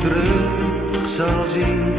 terug zal zien.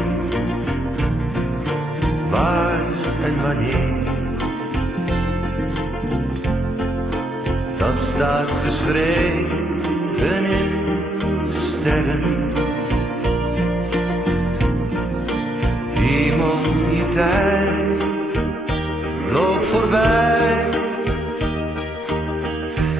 Waar en wanneer. Dat staat geschreven in sterren. Immuniteit vloog voorbij.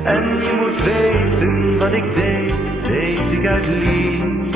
En je moet weten wat ik deed, deed ik uit liefde.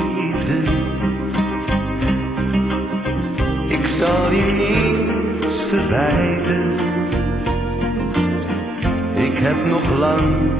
Ik zal je niets verwijten. Ik heb nog lang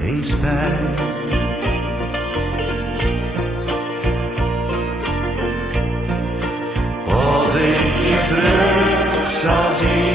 geen spijt. Als ik je terug zal zien,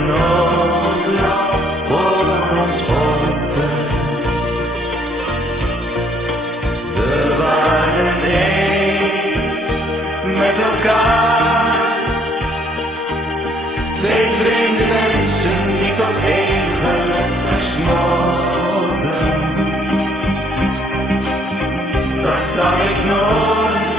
houdt het nog lang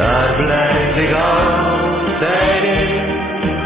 Daar blijf ik altijd in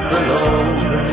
geloven.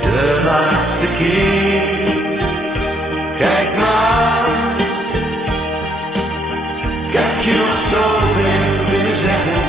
De laatste keer, kijk maar. Heb je nog zoveel willen zeggen,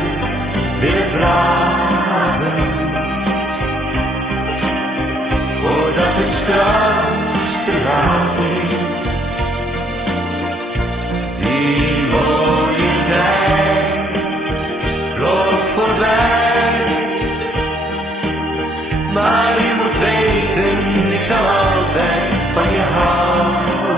willen vragen. Voordat het straks te laat is.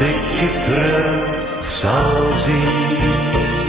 Ik je terug zal zien.